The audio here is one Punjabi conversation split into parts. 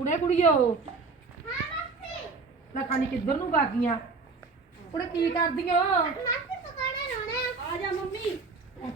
ਕੁੜੇ ਕੁੜੀਓ ਮੈਂ ਖਾਣੀ ਕਿੱਧਰ ਨੂੰ ਗਾਗੀਆਂ ਕੁੜੇ ਕੀ ਕਰਦੀਆਂ? ਆ। ਜਾ ਮੰਮੀ।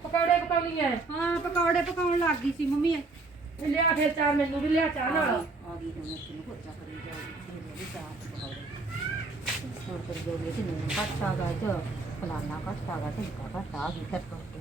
ਪਕੌੜੇ ਪਕਾਉਣੀਆਂ ਹਾਂ ਪਕੌੜੇ ਪਕਾਉਣ ਲੱਗ ਗਈ ਸੀ ਮੰਮੀ। ਇਹ ਲਿਆ ਫਿਰ ਚਾਹ ਮੈਨੂੰ ਵੀ ਲਿਆ ਚਾਹ ਨਾਲ। ਆ ਗਈ ਹੁਣ ਤੈਨੂੰ ਕੋਚਾ ਕਰੀ ਜਾਊਗੀ। ਮੇਰੀ ਚਾਹ ਪਕੌੜੇ। ਹੋਰ ਕਰ ਜੋਗੇ ਤੇ ਨੂੰ ਕੱਟਾ ਗਾ ਤੇ ਫਲਾਣਾ ਕੱਟਾ ਗਾ ਤੇ ਕਾ ਕੱਟਾ ਆ ਗਈ ਫਿਰ ਕਰਕੇ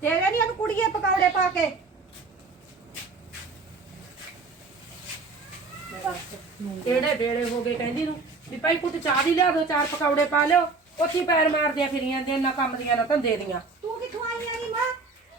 ਤੇਰੇ ਨਹੀਂ ਉਹਨੂੰ ਕੁੜੀਏ ਪਕੌੜੇ ਪਾ ਕੇ। ਕਿਹੜੇ ਵੇਲੇ ਹੋ ਗਏ ਕਹਿੰਦੀ ਨੂੰ? ਵੀ ਭਾਈ ਕੁੱਟ ਚਾਹ ਦੀ ਲਿਆ ਦੋ ਚਾਰ ਪਕੌੜੇ ਪਾ ਲਿਓ। ਉੱਥੇ ਹੀ ਪੈਰ ਮਾਰਦੀਆਂ ਫਿਰੀਆਂ ਦੀਆਂ ਨਾ ਕੰਮ ਦੀਆਂ ਨਾ ਧੰਦੇ ਦੀਆਂ। ਤੂੰ ਕਿੱਥੋਂ ਆਈ ਆ ਨੀ ਮਾਂ?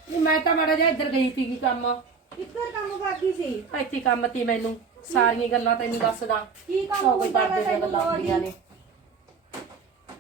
ਨਹੀਂ ਮੈਂ ਤਾਂ ਮਾੜਾ ਜਿਹਾ ਇੱਧਰ ਗਈ ਸੀਗੀ ਕੰਮ। ਕਿੱਧਰ ਕੰਮ ਬਾਕੀ ਸੀ? ਇੱਥੇ ਕੰਮ ਤੀ ਮੈਨੂੰ ਸਾਰੀਆਂ ਗੱਲਾਂ ਤੈਨੂੰ ਦੱਸਦਾ। ਕੀ ਕੰਮ ਹੁੰਦਾ ਵਾ ਕਰਦੇ ਦੀਆਂ ਗੱਲਾਂ ਹੁੰਦੀਆਂ ਨੇ।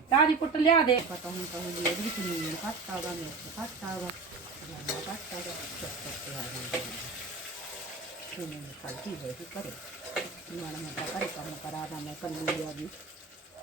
ਚਾਹ ਦੀ ਕੁੱਟ ਲਿਆ ਦੇ। ਪਤਾ ਹੁਣ ਕਹੂੰਗੀ ਇਹਦੇ ਵਿੱਚ ਨੂਨ ਕੱਟਾ ਗਾ ਮਿਰਚ ਕੱਟਾ ਗਾ ਫਲਾਣਾ ਕੱਟਾ ਗਾ ਚੁੱਪ ਕਰਕੇ ਆ ਜਾਂਦੇ ਨੇ ਮੈਂ ਕੱਲ੍ਹ ਹੋਈ ਸੀ ਘਰੇ। ਮਾੜਾ ਮੋਟਾ ਘਰੇ ਕੰਮ ਕਰਾ ਦਾ ਮੈਂ ਕੱਲੀ ਆ ਗਈ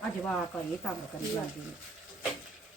ਅੱਜ ਵਾਕ ਇਹ ਕੰਮ ਕਰੀ ਜਾਂਦੀ ਨੇ।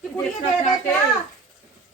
ਕਿ ਕੁੜੀਏ ਦੇ ਦੇ ਚਾਹ।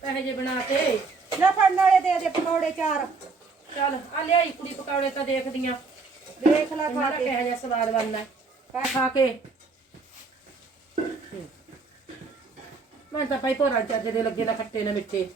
ਪੈਸੇ ਜੇ ਬਣਾ ਕੇ। ਲੈ ਫੜਨ ਵਾਲੇ ਦੇ ਦੇ ਪਕੌੜੇ ਚਾਰ। ਚੱਲ ਆ ਲਿਆਈ ਕੁੜੀ ਪਕੌੜੇ ਤਾਂ ਦੇਖਦੀਆਂ। ਦੇਖ ਲੈ ਇਹਨਾਂ ਦਾ ਕਿਹੋ ਜਿਹਾ ਸਵਾਦ ਬਣਦਾ। ਹੈ ਖਾ ਕੇ। ਮੈਂ ਤਾਂ ਭਾਈ ਭੋਰਾ ਚੱਜ ਦੇ ਲੱਗੇ ਨਾ ਖੱਟੇ ਨਾ ਮਿੱਠੇ।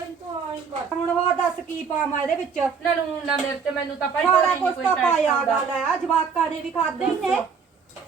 ਭਾਈ ਤੋਂ ਆਈ ਕਰ। ਹੁਣ ਹੋਰ ਦੱਸ ਕੀ ਪਾਵਾਂ ਇਹਦੇ ਵਿੱਚ। ਨਾ ਲੂਣ ਨਾ ਮਿਰਚ ਮੈਨੂੰ ਤਾਂ ਭਾਈ ਸਾਰਾ ਕੁਝ ਕੋਈ ਤਾਂ ਪਾਇਆ ਆਉਂਦਾ। ਗਾ ਲੈ ਜਵਾਕਾਂ ਨੇ ਵੀ ਖਾਦੇ ਹੀ ਨੇ।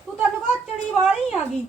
ਤੂੰ ਤੈਨੂੰ ਘਾਚੜੀ ਵਾਲੀ ਆਗੀ।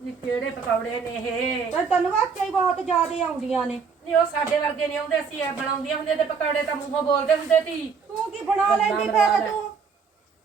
ਨੀ ਕਿਹੜੇ ਪਕੌੜੇ ਨੇ ਇਹ? ਤੇ ਤੈਨੂੰ ਘਾਚੜੀ ਬਹੁਤ ਜ਼ਿਆਦੇ ਆਉਂਦੀਆਂ ਨੇ। ਨਹੀਂ ਉਹ ਸਾਡੇ ਵਰਗੇ ਨਹੀਂ ਆਉਂਦੇ ਅਸੀਂ ਇਹ ਬਣਾਉਂਦੀਆਂ ਹੁੰਦੇ ਤੇ ਪਕੌੜੇ ਤਾਂ ਮੂੰਹੋਂ ਬੋਲਦੇ ਹੁੰਦੇ ਸੀ। ਤੂੰ ਕੀ ਬਣਾ ਲੈਂਦੀ ਫਿਰ ਤੂੰ?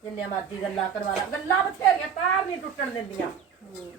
ਜਿੰਨੀਆਂ ਮਰਜ਼ੀ ਗੱਲਾਂ ਕਰਵਾ ਲਾ। ਗੱਲਾਂ ਬਥੇਰੀਆਂ ਤਾਰ ਨਹੀਂ ਟੁੱਟਣ ਦਿੰਦੀਆਂ।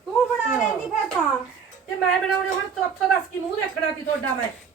ਤੂੰ ਬਣਾ ਲੈਂਦੀ ਫਿਰ ਤਾਂ। ਤੇ ਮੈਂ ਬਣਾਉਣੇ ਹੁਣ ਤੋਂ ਉੱਥੋਂ ਦੱਸ ਕੀ ਮੂੰਹ ਦੇਖਣਾ ਸੀ ਤੁਹਾਡਾ ਮੈਂ। ਹਾਂ।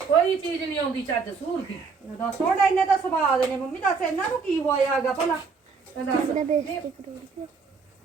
ਕੋਈ ਚੀਜ਼ ਨਹੀਂ ਆਉਂਦੀ ਚੱਜ ਸੂਰ ਦੀ। ਦੱਸ ਹੁਣ ਇੰਨੇ ਤਾਂ ਸਵਾਦ ਨੇ ਮੰਮੀ ਦੱਸ ਇਹਨਾਂ ਨੂੰ ਕੀ ਹੋਇਆਗਾ ਭਲਾ? ਦੱਸ।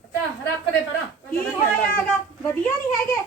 ਅੱਛਾ ਰੱਖ ਦੇ ਪਰਾਂ। ਕੀ ਹੋਇਆਗਾ ਵਧੀਆ ਨਹੀਂ ਹੈਗੇ?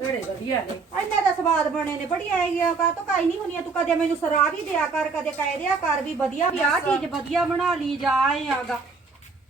ਬੜੇ ਵਧੀਆ ਨੇ। ਇੰਨੇ ਤਾਂ ਸਵਾਦ ਬਣੇ ਨੇ ਬੜੀਆ ਹੈਗੀਆਂ ਕਾ ਤਾਂ ਕਾਈ ਨਹੀਂ ਹੁੰਦੀਆਂ ਤੂੰ ਕਦੇ ਮੈਨੂੰ ਸਰਾਹ ਵੀ ਦਿਆ ਕਰ ਕਦੇ ਕਹਿ ਦਿਆ ਕਰ ਵੀ ਵਧੀਆ ਵੀ ਆਹ ਚੀਜ਼ ਵਧੀਆ ਬਣਾ ਲਈ ਜਾ ਆਏ ਆਗਾ।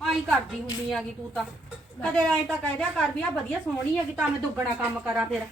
ਆਈ ਕਰਦੀ ਹੁੰਨੀ ਆਗੀ ਤੂੰ ਤਾਂ। ਕਦੇ ਐਂ ਤਾਂ ਕਹਿ ਦਿਆ ਕਰ ਵੀ ਆ ਵਧੀਆ ਸੋਹਣੀ ਹੈਗੀ ਤਾਂ ਮੈਂ ਦੁੱਗਣਾ ਕੰਮ ਕਰਾਂ ਫਿਰ।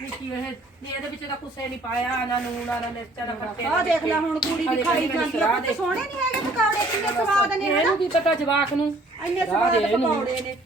ਨਿੱਕੀ ਇਹ ਨਹੀਂ ਇਹਦੇ ਵਿੱਚ ਤਾਂ ਕੁਛ ਨਹੀਂ ਪਾਇਆ ਨਾ ਲੂਣ ਨਾ ਮਿਰਚਾਂ ਨਾ ਖੱਟੇ ਆਹ ਦੇਖ ਲੈ ਹੁਣ ਕੁੜੀ ਖਾਈ ਜਾਂਦੀ ਆ ਪੁੱਤ ਸੋਹਣੇ ਨਹੀਂ ਹੈਗੇ ਪਕੌੜੇ ਕਿੰਨੇ ਸਵਾਦ ਨੇ ਹਨਾ? ਇਹਨੂੰ ਕੀ ਪਤਾ ਜਵਾਕ ਨੂੰ? ਇੰਨੇ ਸਵਾਦ ਪਕੌੜੇ ਨੇ।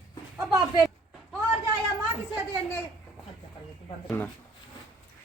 ਆ ਬਾਬੇ ਹੋਰ ਜਾਇਆ ਮਾਂ ਕਿਸੇ ਦੇ ਇੰਨੇ।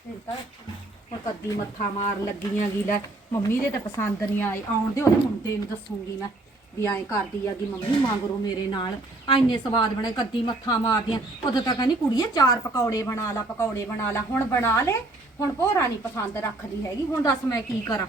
ਹੁਣ ਕੱਦੀ ਮੱਥਾ ਮਾਰ ਲੱਗੀਆਂ ਗੀ ਲੈ ਮੰਮੀ ਦੇ ਤਾਂ ਪਸੰਦ ਨਹੀਂ ਆਏ ਆਉਣ ਦੇ ਉਹਦੇ ਮੁੰਡੇ ਨੂੰ ਦੱਸੂਗੀ ਮੈਂ। ਵੀ ਐਂ ਕਰਦੀ ਆਗੀ ਮੰਮੀ ਮੰਗਰੋ ਮੇਰੇ ਨਾਲ। ਐਨੇ ਸਵਾਦ ਬਣੇ, ਕੱਦੀ ਮੱਥਾ ਮਾਰਦੀਆਂ। ਉਦੋਂ ਤਾਂ ਕਹਿੰਦੀ ਕੁੜੀਏ ਚਾਰ ਪਕੌੜੇ ਬਣਾ ਲਾ, ਪਕੌੜੇ ਬਣਾ ਲਾ। ਹੁਣ ਬਣਾ ਲੈ, ਹੁਣ ਭੋਰਾ ਨਹੀਂ ਪਸੰਦ ਰੱਖਦੀ ਹੈਗੀ। ਹੁਣ ਦੱਸ ਮੈਂ ਕੀ ਕਰਾਂ?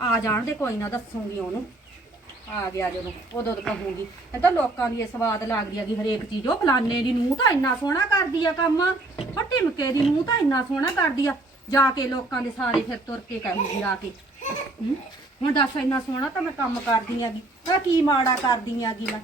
ਆ ਜਾਣ ਦੇ, ਕੋਈ ਨਾ ਦੱਸੂਗੀ ਉਹਨੂੰ। ਆ ਗਿਆ ਜਦੋਂ, ਉਦੋਂ ਤਾਂ ਕਹੂੰਗੀ। ਇਹ ਤਾਂ ਲੋਕਾਂ ਦੀ ਇਹ ਸਵਾਦ ਲੱਗਦੀ ਹੈਗੀ ਹਰੇਕ ਚੀਜ਼, ਉਹ ਫਲਾਨੇ ਦੀ ਨੂੰਹ ਤਾਂ ਇੰਨਾ ਸੋਹਣਾ ਕਰਦੀ ਆ ਕੰਮ। ਫੱਟੀ ਮਕੇ ਦੀ ਨੂੰਹ ਤਾਂ ਇੰਨਾ ਸੋਹਣਾ ਕਰਦੀ ਆ। ਜਾ ਕੇ ਲੋਕਾਂ ਦੇ ਸਾਰੇ ਫਿਰ ਤੁਰ ਕੇ ਕਹੂੰਗੀ ਆ ਕੇ। ਹੁਣ ਦੱਸ ਇੰਨਾ ਸੋਹਣਾ ਤਾਂ ਮੈਂ ਕੰਮ ਕਰਦੀ ਆਗੀ ਮੈਂ ਕੀ ਮਾੜਾ ਕਰਦੀ ਆਗੀ ਮੈਂ?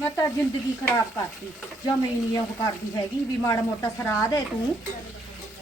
ਮੈਂ ਤਾਂ ਜ਼ਿੰਦਗੀ ਖਰਾਬ ਕਰਤੀ। ਜਮੇ ਨਹੀਂ ਉਹ ਕਰਦੀ ਹੈਗੀ ਵੀ ਮਾੜਾ ਮੋਟਾ ਸਰਾ ਦੇ ਤੂੰ।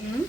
ਹਮ?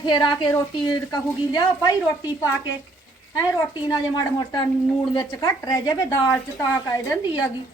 ਫੇਰ ਆ ਕੇ ਰੋਟੀ ਕਹੂਗੀ ਲਿਆਓ ਭਾਈ ਰੋਟੀ ਪਾ ਕੇ। ਐ ਰੋਟੀ ਨਾਲ ਜੇ ਮਾੜਾ ਮੋਟਾ ਨੂਣ ਵਿੱਚ ਘੱਟ ਰਹਿ ਜਾਵੇ, ਦਾਲ ਚ ਤਾਂ ਕਹਿ ਦਿੰਦੀ ਆਗੀ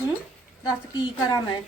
ਹੂੰ? ਦੱਸ ਕੀ ਕਰਾਂ ਮੈਂ?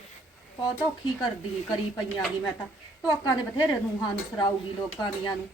ਬਹੁਤ ਔਖੀ ਕਰਦੀ ਕਰੀ ਪਈਆਂਗੀ ਮੈਂ ਤਾਂ। ਲੋਕਾਂ ਦੇ ਬਥੇਰੇ ਨੂੰਹਾਂ ਨੂੰ ਸਰਾਊਗੀ ਲੋਕਾਂ ਦੀਆਂ ਨੂੰ।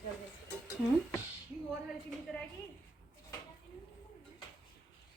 ਹੂੰ?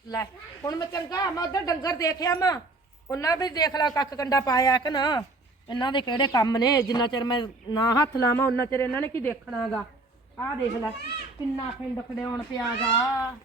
ਲੈ, ਹੁਣ ਮੈਂ ਚੰਗਾ ਮੈਂ ਉਧਰ ਡੰਗਰ ਦੇਖਿਆ ਮੈਂ ਉਹਨਾਂ ਵੀ ਦੇਖ ਲਾ ਕੱਖ ਕੰਡਾ ਪਾਇਆ ਕਿ ਨਾ। ਇਹਨਾਂ ਦੇ ਕਿਹੜੇ ਕੰਮ ਨੇ, ਜਿੰਨਾ ਚਿਰ ਮੈਂ ਨਾ ਹੱਥ ਲਾਵਾਂ, ਉਹਨਾਂ ਚਿਰ ਇਹਨਾਂ ਨੇ ਕੀ ਦੇਖਣਾਗਾ। ਆਹ ਦੇਖ ਲੈ, ਕਿੰਨਾ ਖੰਡ ਖੜਿਆਉਣ ਪਿਆਗਾ।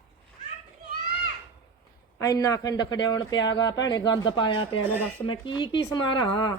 ਇੰਨਾ ਖੰਡ ਖੜਿਆਉਣ ਪਿਆਗਾ, ਭੈਣੇ ਗੰਦ ਪਾਇਆ ਪਿਆ ਨੇ ਦੱਸ, ਮੈਂ ਕੀ ਕੀ ਸਮਾਰਾਂ?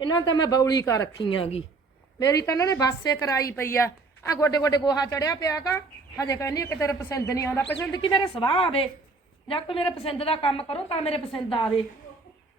ਇਹਨਾਂ ਤਾਂ ਮੈਂ ਬੌਲੀ ਕਰ ਰੱਖੀ ਰੱਖੀਆਂਗੀ। ਮੇਰੀ ਤਾਂ ਇਹਨਾਂ ਨੇ ਬਾਸੇ ਕਰਾਈ ਪਈ ਆ। ਆ ਗੋਡੇ ਗੋਡੇ ਗੋਹਾ ਚੜਿਆ ਪਿਆਗਾ। ਹਜੇ ਕਹਿੰਦੀ ਕਿ ਤੇਰੇ ਪਸੰਦ ਨਹੀਂ ਆਉਂਦਾ। ਪਸੰਦ ਕੀ ਮੇਰੇ ਸੁਭਾਅ ਆਵੇ ਜਾਂ ਕੋਈ ਮੇਰੇ ਪਸੰਦ ਦਾ ਕੰਮ ਕਰੋ ਤਾਂ ਮੇਰੇ ਪਸੰਦ ਆਵੇ।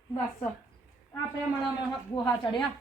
ਬਸ ਆਪੇ ਮਣਾ ਮੈਂ ਗੋਹਾ ਚੜਿਆ।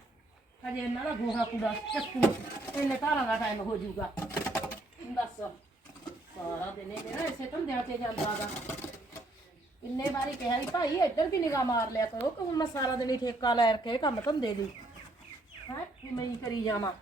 ਹਜੇ ਇਹਨਾਂ ਦਾ ਗੋਹਾ ਕੂੜਾ ਚੱਕੂ। ਇਹਨੇ ਘਰਾਂ ਦਾ ਟਾਈਮ ਹੋ ਜਾਊਗਾ। ਬਸ, ਸਾਰਾ ਦਿਨ ਇਹ ਨਾ ਇਸੇ ਧੰਦਿਆਂ ਤੇ ਜਾਂਦਾਗਾ ਕਿੰਨੇ ਵਾਰੀ ਕਿਹਾ ਵੀ ਭਾਈ ਇੱਧਰ ਵੀ ਨਿਗਾਹ ਮਾਰ ਲਿਆ ਕਰੋ ਕਿ ਹੁਣ ਮੈਂ ਸਾਰਾ ਦਿਨ ਹੀ ਠੇਕਾ ਲੈ ਕੇ ਕੰਮ ਧੰਦੇ ਦੀ ਹੈ, ਵੀ ਮੈਂ ਹੀ ਕਰੀ ਜਾਵਾਂ।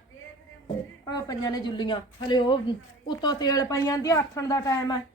ਆ ਪਈਆਂ ਨੇ ਜੁੱਲੀਆਂ। ਹਲੇ ਉਹ ਉੱਤੋਂ ਤੇਲ ਪਈ ਜਾਂਦੀ ਆਥਣ ਦਾ ਟਾਈਮ ਹੈ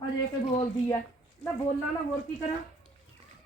ਹਜੇ ਕਿ ਬੋਲਦੀ ਆ। ਨਾ ਬੋਲਾਂ ਨਾ ਹੋਰ ਕੀ ਕਰਾਂ?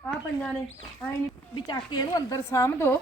ਆ ਪਈਆਂ ਨੇ ਐ ਨਹੀਂ ਵੀ ਚੱਕ ਕੇ ਇਹਨੂੰ ਅੰਦਰ ਸਾਂਭ ਦੋ।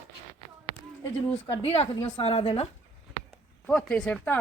ਤੇ ਜਲੂਸ ਕੱਢੀ ਰੱਖਦੀਆਂ ਸਾਰਾ ਦਿਨ। ਉੱਥੇ ਸਿੱਟਤਾ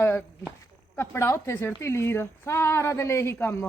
ਕੱਪੜਾ ਉੱਥੇ ਸਿਰਤੀ ਲੀਰ ਸਾਰਾ ਦਿਨ ਇਹੀ ਕੰਮ।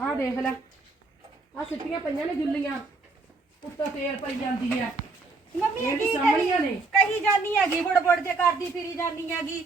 ਆਹ ਦੇਖ ਲੈ ਆ ਸਿੱਟੀਆਂ ਪਈਆਂ ਨੇ ਜੁੱਲੀਆਂ। ਉੱਤੋਂ ਤੇਲ ਪਈ ਜਾਂਦੀ ਆ। ਮੰਮੀ ਇਹ ਕੀ ਸਾਹਮਣੀਆਂ ਨੇ। ਕਹੀ ਜਾਨੀ ਹੈਗੀ ਬੜ ਬੜ ਜੇ ਕਰਦੀ ਫਿਰੀ ਜਾਨੀ ਹੈਗੀ।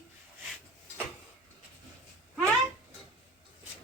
ਹੈ?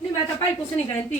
ਨਹੀਂ ਮੈਂ ਤਾਂ ਭਾਈ ਕੁਛ ਨਹੀਂ ਕਹਿੰਦੀ।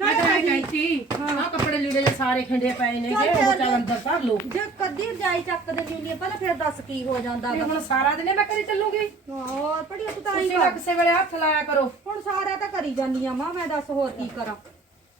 ਮੈਂ ਤਾਂ ਇਹ ਕਹਿੰਦੀ ਆਹ ਕੱਪੜੇ ਲੀੜੇ ਜੇ ਸਾਰੇ ਖਿੰਡੇ ਪਏ ਨੇ ਚੱਲ ਜੇ ਫਿਰ ਉਹ ਚੱਲ ਅੰਦਰ ਧਰ ਲਓ। ਜੇ ਕਦੀ ਰਜਾਈ ਚੱਕ ਦਿੰਦੀ ਨਹੀਂ ਪਹਿਲਾਂ ਫਿਰ ਦੱਸ ਕੀ ਹੋ ਜਾਂਦਾ ਤੇ ਹੁਣ ਸਾਰਾ ਦਿਨ ਇਹ ਮੈਂ ਕਰੀ ਚੱਲੂਗੀ। ਹੋਰ ਪੜੀ ਤੂੰ ਤਾਂ ਹੀ ਤੁਸੀਂ ਨਾ ਕਿਸੇ ਵੇਲੇ ਹੱਥ ਲਾਇਆ ਕਰੋ। ਹੁਣ ਸਾਰਾ ਤਾਂ ਕਰੀ ਜਾਨੀ ਆ ਮਾਂ ਮੈਂ ਦੱਸ ਹੋਰ ਕੀ ਕਰਾਂ।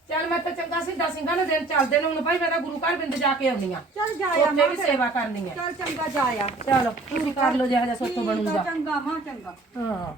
ਚੱਲ ਮੈਂ ਤਾਂ ਚੰਗਾ ਸਿੱਧਾ ਸਿੰਘਾਂ ਦੇ ਦਿਨ ਚੱਲਦੇ ਨੇ ਹੁਣ ਭਾਈ ਮੈਂ ਤਾਂ ਗੁਰੂ ਘਰ ਬਿੰਦ ਜਾ ਕੇ ਆਉਣੀ ਆ। ਚੱਲ ਜਾਇਆ ਉੱਥੇ ਮਾਂ ਵੀ ਫਿਰ। ਸੇਵਾ ਕਰਨੀ ਹੈ ਚੱਲ ਚੰਗਾ ਜਾਇਆ ਚਲੋ ਤੁਸੀਂ ਕਰ ਲਓ ਜਿਹੜਾ ਜਿਹਾ ਸੋਤੋਂ ਠੀਕ ਆ, ਬਣੂਗਾ ਚੰਗਾ ਮਾਂ ਚੰਗਾ। ਹਾਂ।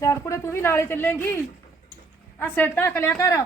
ਚੱਲ ਕੁੜੇ ਤੂੰ ਵੀ ਨਾਲੇ ਚੱਲੇਂਗੀ। ਆ ਸਿਰ ਢੱਕ ਲਿਆ ਕਰ,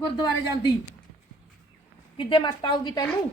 ਗੁਰਦੁਆਰੇ ਜਾਂਦੀ। ਕਿੱਦੇ ਮੱਤ ਆਊਗੀ ਤੈਨੂੰ?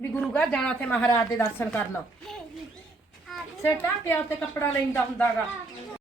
ਵੀ ਗੁਰੂ ਘਰ ਜਾਣਾ ਤੇ ਮਹਾਰਾਜ ਦੇ ਦਰਸ਼ਨ ਕਰਨ। ਸਿਰ ਢੱਕ ਕੇ ਉੱਤੇ ਕੱਪੜਾ ਲੈਂਦਾ ਹੁੰਦਾਗਾ।